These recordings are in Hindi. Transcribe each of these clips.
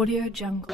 Audio Jungle.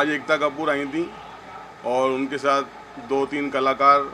आज एकता कपूर आई थी और उनके साथ दो तीन कलाकार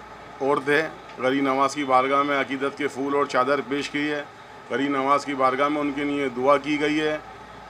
और थे। गरी नवाज़ की बारगाह में अकीदत के फूल और चादर पेश की है। गरी नवाज़ की बारगाह में उनके लिए दुआ की गई है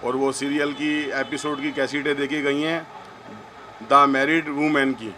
और वो सीरियल की एपिसोड की कैसेटें देखी गई हैं, द मैरिड वूमेन की,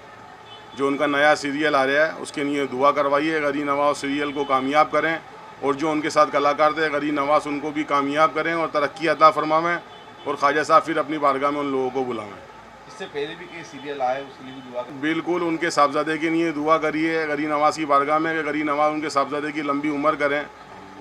जो उनका नया सीरियल आ रहा है, उसके लिए दुआ करवाइए। गरी नवाज़ सीरियल को कामयाब करें और जो उनके साथ कलाकार थे गरी नवाज़ उनको भी कामयाब करें और तरक्की अता फरमावें और ख्वाजा साहब फिर अपनी बारगाह में उन लोगों को बुलावें। इससे पहले भी कई सीरियल आए, उसके लिए भी दुआ बिल्कुल, उनके साहबजादे के लिए दुआ करिए। गरी नवाज़ की बारगाह में गरी नवाज़ उनके साहबजादे की लंबी उम्र करें।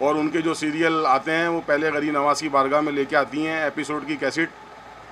और उनके जो सीरियल आते हैं, वो पहले गरी नवाज़ की बारगाह में लेके आती हैं एपिसोड की कैसेट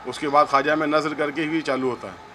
उसके बाद ख्वाजा में नज़र करके ही चालू होता है।